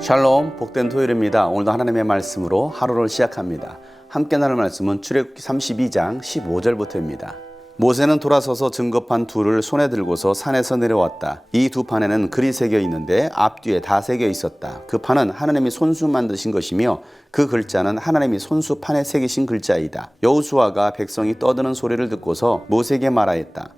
샬롬 복된 토요일입니다. 오늘도 하나님의 말씀으로 하루를 시작합니다. 함께 나눌 말씀은 출애굽기 32장 15절부터입니다. 모세는 돌아서서 증거판 둘을 손에 들고서 산에서 내려왔다. 이 두 판에는 글이 새겨 있는데 앞뒤에 다 새겨 있었다. 그 판은 하나님이 손수 만드신 것이며 그 글자는 하나님이 손수 판에 새기신 글자이다. 여우수아가 백성이 떠드는 소리를 듣고서 모세에게 말하였다.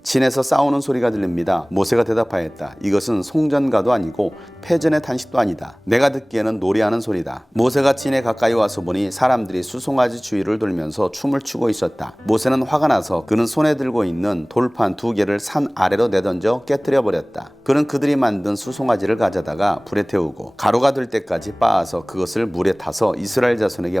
진에서 싸우는 소리가 들립니다. 모세가 대답하였다. 이것은 송전가도 아니고 패전의 탄식도 아니다. 내가 듣기에는 노래하는 소리다. 모세가 진에 가까이 와서 보니 사람들이 수송아지 주위를 돌면서 춤을 추고 있었다. 모세는 화가 나서 그는 손에 들고 있는 돌판 두 개를 산 아래로 내던져 깨뜨려 버렸다. 그는 그들이 만든 수송아지를 가져다가 불에 태우고 가루가 될 때까지 빻아서 그것을 물에 타서 이스라엘 자손에게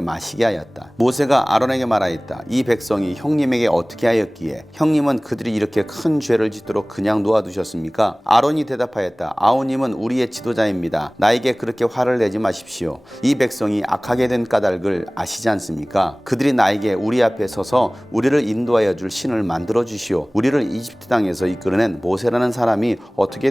마시게 하였다. 모세가 아론에게 말하였다. 이 백성이 형님에게 어떻게 하였기에 형님은 그들이 이렇게 큰 죄를 짓도록 그냥 놓아두셨습니까? 아론이 대답하였다. 아우님은 우리의 지도자입니다. 나에게 그렇게 화를 내지 마십시오. 이 백성이 악하게 된 까닭을 아시지 않습니까? 그들이 나에게 우리 앞에 서서 우리를 인도하여 줄 신을 만들어 주시오. 우리를 이집트 땅에서 이끌어낸 모세라는 사람이 어떻게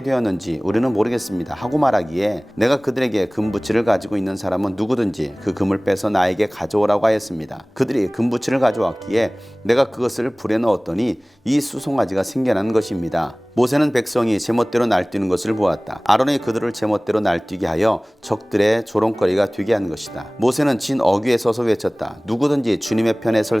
되었는지 우리는 모르겠습니다. 하고 말하기에 내가 그들에게 금부치를 가지고 있는 사람은 누구든지 그 금을 빼서 나에게 가져오라고 하였습니다. 그들이 금부치를 가져왔기에 내가 그것을 불에 넣었더니 이 수송아지가 생겨난 것입니다. 모세는 백성이 제멋대로 날뛰는 것을 보았다. 아론이 그들을 제멋대로 날뛰게 하여 적들의 조롱거리가 되게 한 것이다. 모세는 진 어귀에 서서 외쳤다. 누구든지 주님의 편에 설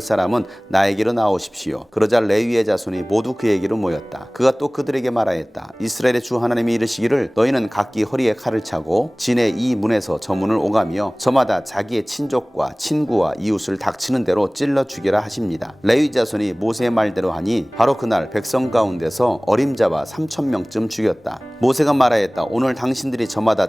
사람은 나에게로 나오십시오. 그러자 레위의 자손이 모두 그에게로 모였다. 그가 또 그들에게 말하였다. 이스라엘의 주 하나님이 이르시기를 너희는 각기 허리에 칼을 차고 진의 이 문에서 저 문을 오가며 저마다 자기의 친족과 친구와 이웃을 닥치는 대로 찔러 죽이라 하십니다. 레위 자손이 모세의 말대로 하니 바로 그날 백성 가운데서 어림자 잡아 3천 명쯤 죽였다. 모세가 말하였다. 오늘 당신들이 저마다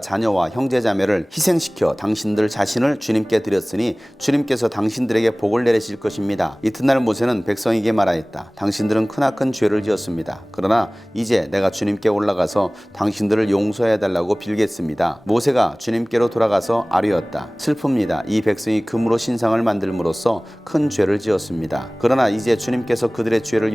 자녀와 형제자매를 희생시켜 당신들 자신을 주님께 드렸으니 주님께서 당신들에게 복을 내리실 것입니다. 이튿날 모세는 백성에게 말하였다. 당신들은 크나큰 죄를 지었습니다. 그러나 이제 내가 주님께 올라가서 당신들을 용서해 달라고 빌겠습니다. 모세가 주님께로 돌아가서 아뢰었다. 슬픕니다. 이 백성이 금으로 신상을 만들므로써 큰 죄를 지었습니다. 그러나 이제 주님께서 그들의 죄를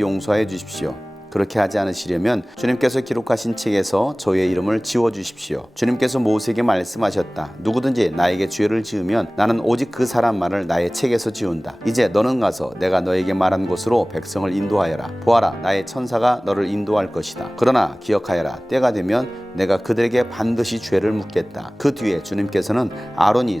용서해 주십시오. 그렇게 하지 않으시려면 주님께서 기록하신 책에서 저의 이름을 지워 주십시오. 주님께서 모세에게 말씀하셨다. 누구든지 나에게 죄를 지으면 나는 오직 그 사람만을 나의 책에서 지운다. 이제 너는 가서 내가 너에게 말한 곳으로 백성을 인도하여라. 보아라, 나의 천사가 너를 인도할 것이다. 그러나 기억하여라. 때가 되면 내가 그들에게 반드시 죄를 묻겠다. 그 뒤에 주님께서는 아론이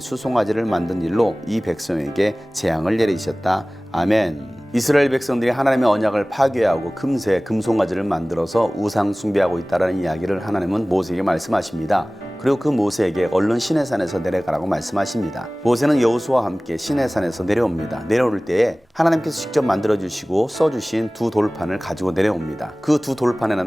수송아지를 만든 일로 이 백성에게 재앙을 내리셨다. 아멘. 이스라엘 백성들이 하나님의 언약을 파괴하고 금세 금송아지를 만들어서 우상 숭배하고 있다는 이야기를 하나님은 모세에게 말씀하십니다. 그리고 그 모세에게 얼른 시내산에서 내려가라고 말씀하십니다. 모세는 여호수와 함께 시내산에서 내려옵니다. 내려올 때에 하나님께서 직접 만들어 주시고 써 주신 두 돌판을 가지고 내려옵니다. 그 두 돌판에는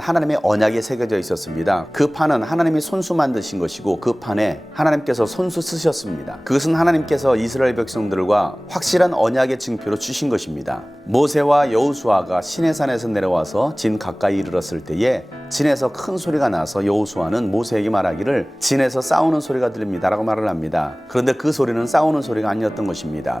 하나님의 언약이 새겨져 있었습니다. 그 판은 하나님이 손수 만드신 것이고 그 판에 하나님께서 손수 쓰셨습니다. 그것은 하나님께서 이스라엘 백성들과 확실한 언약의 증표로 주신 것입니다. 모세와 여호수아가 시내산에서 내려와서 진 가까이 이르렀을 때에 진에서 큰 소리가 나서 여호수아는 모세에게 말하기를 진에서 싸우는 소리가 들립니다라고 말을 합니다. 그런데 그 소리는 싸우는 소리가 아니었던 것입니다.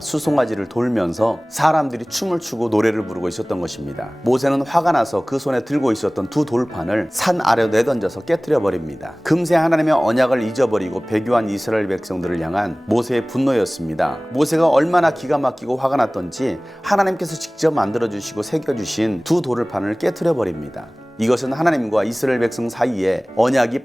수송아지를 돌면서 사람들이 춤을 추고 노래를 부르고 있었던 것입니다. 모세는 화가 나서 그 손에 들고 있었던 두 돌판을 산 아래로 내던져서 깨뜨려 버립니다. 금세 하나님의 언약을 잊어버리고 배교한 이스라엘 백성들을 향한 모세의 분노였습니다. 모세가 얼마나 기가 막히고 화가 났던지 하나님께서 직접 만들어 주시고 새겨 주신 두 돌판을 깨뜨려 버립니다. 이것은 하나님과 이스라엘 백성 사이에 언약이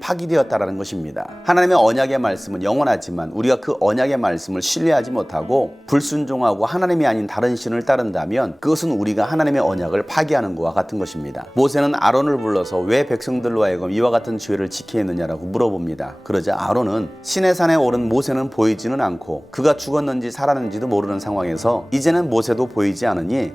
파기되었다라는 것입니다. 하나님의 언약의 말씀은 영원하지만 우리가 그 언약의 말씀을 신뢰하지 못하고 불순종하고 하나님이 아닌 다른 신을 따른다면 그것은 우리가 하나님의 언약을 파기하는 것과 같은 것입니다. 모세는 아론을 불러서 왜 백성들로 하여금 이와 같은 죄를 지켜 했느냐라고 물어봅니다. 그러자 아론은 신의 산에 오른 모세는 보이지는 않고 그가 죽었는지 살았는지도 모르는 상황에서 이제는 모세도 보이지 않으니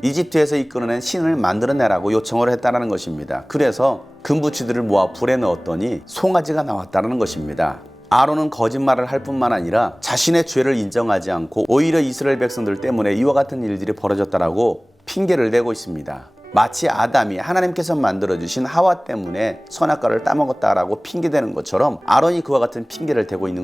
이집트에서 이끌어낸 신을 만들어내라고 요청을 했다는 것입니다. 그래 서 금부치들을 모아 불에 넣었더니 송아지가 나왔다는 것입니다. 아론은 거짓말을 할 뿐만 아니라 자신의 죄를 인정하지 않고 오히려 이스라엘 백성들 때문에 이와 같은 일들이 벌어졌다라고 핑계를 대고 있습니다. 마치 아담이 하나님께서 만들어 주신 하와 때문에 선악과를 따먹었다라고 핑계대는 것처럼 아론이 그와 같은 핑계를 대고 있는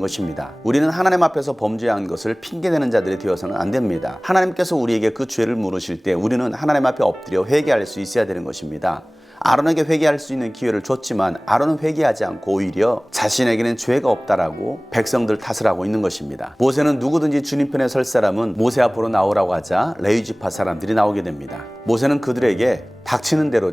것입니다. 우리는 하나님 앞에서 범죄한 것을 핑계대는 자들이 되어서는 안 됩니다. 하나님께서 우리에게 그 죄를 물으실 때 우리는 하나님 앞에 엎드려 회개할 수 있어야 되는 것입니다. 아론에게 회개할 수 있는 기회를 줬지만 아론은 회개하지 않고 오히려 자신에게는 죄가 없다라고 백성들 탓을 하고 있는 것입니다. 모세는 누구든지 주님 편에 설 사람은 모세 앞으로 나오라고 하자 레위 지파 사람들이 나오게 됩니다. 모세는 그들에게 닥치는 대로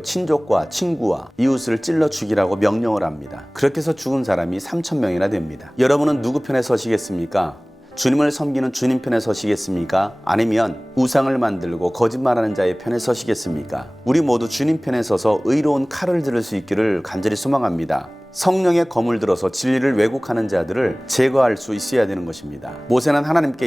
친족과 친구와 이웃을 찔러 죽이라고 명령을 합니다. 그렇게 해서 죽은 사람이 3천 명이나 됩니다. 여러분은 누구 편에 서시겠습니까? 주님을 섬기는 주님 편에 서시겠습니까? 아니면 우상을 만들고 거짓말하는 자의 편에 서시겠습니까? 우리 모두 주님 편에 서서 의로운 칼을 들을 수 있기를 간절히 소망합니다. 성령의 검을 들어서 진리를 왜곡하는 자들을 제거할 수 있어야 되는 것입니다. 모세는 하나님께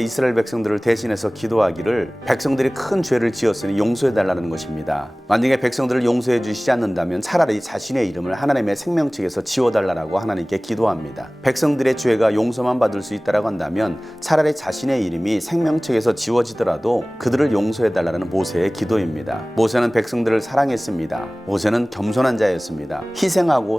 이스라엘 백성들을 대신해서 기도하기를 백성들이 큰 죄를 지었으니 용서해 달라는 것입니다. 만약에 백성들을 용서해 주시지 않는다면 차라리 자신의 이름을 하나님의 생명책에서 지워 달라고 하나님께 기도합니다. 백성들의 죄가 용서만 받을 수 있다라고 한다면 차라리 자신의 이름이 생명책에서 지워지더라도 그들을 용서해 달라는 모세의 기도입니다. 모세는 백성들을 사랑했습니다. 모세는 겸손한 자였습니다. 희생하고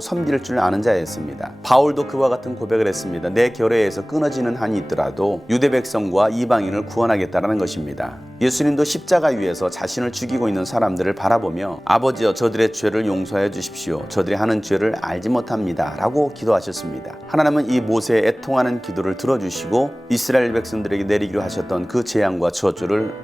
섬길 줄 아는 자였습니다. 바울도 그와 같은 고백을 했습니다. 내 결례에서 끊어지는 한이 있더라도 유대 백성과 이방인을 구원하겠다라는 것입니다. 예수님도 십자가 위에서 자신을 죽이고 있는 사람들을 바라보며 아버지여 저들의 죄를 용서해 주십시오. 저들이 하는 죄를 알지 못합니다. 라고 기도하셨습니다. 하나님은 이 모세의 애통하는 기도를 들어주시고 이스라엘 백성들에게 내리기로 하셨던 그 재앙과 저주를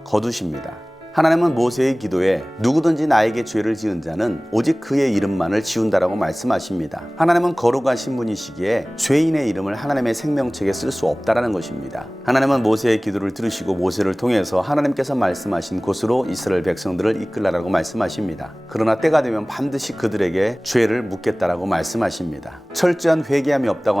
거두십니다. 하나님은 모세의 기도에 누구든지 나에게 죄를 지은 자는 오직 그의 이름만을 지운다라고 말씀하십니다. 하나님은 거룩하신 분이시기에 죄인의 이름을 하나님의 생명책에 쓸 수 없다라는 것입니다. 하나님은 모세의 기도를 들으시고 모세를 통해서 하나님께서 말씀하신 곳으로 이스라엘 백성들을 이끌라라고 말씀하십니다. 그러나 때가 되면 반드시 그들에게 죄를 묻겠다라고 말씀하십니다. 철저한 회개함이 없다고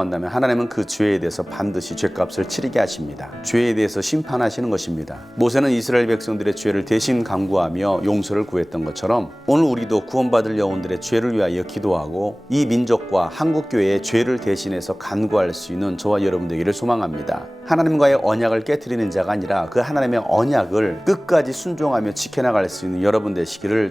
한다면 하나님은 그 죄에 대해서 반드시 죄값을 치르게 하십니다. 죄에 대해서 심판하시는 것입니다. 모세는 이스라엘 백성들의 죄를 대신 강구하며 용서를 구했던 것처럼 오늘 우리도 구원받을 영혼들의 죄를 위하여 기도하고 이 민족과 한국 교회의 죄를 대신해서 간구할 수 있는 저와 여러분 되기를 소망합니다. 하나님과의 언약을 깨뜨리는 자가 아니라 그 하나님의 언약을 끝까지 순종하며 지켜나갈 수 있는 여러분 되시기를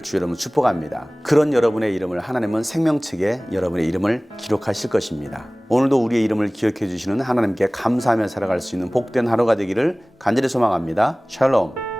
주 여러분 축복합니다. 그런 여러분의 이름을 하나님은 생명책에 여러분의 이름을 기록하실 것입니다. 오늘도 우리의 이름을 기억해 주시는 하나님께 감사하며 살아갈 수 있는 복된 하루가 되기를 간절히 소망합니다. 샬롬.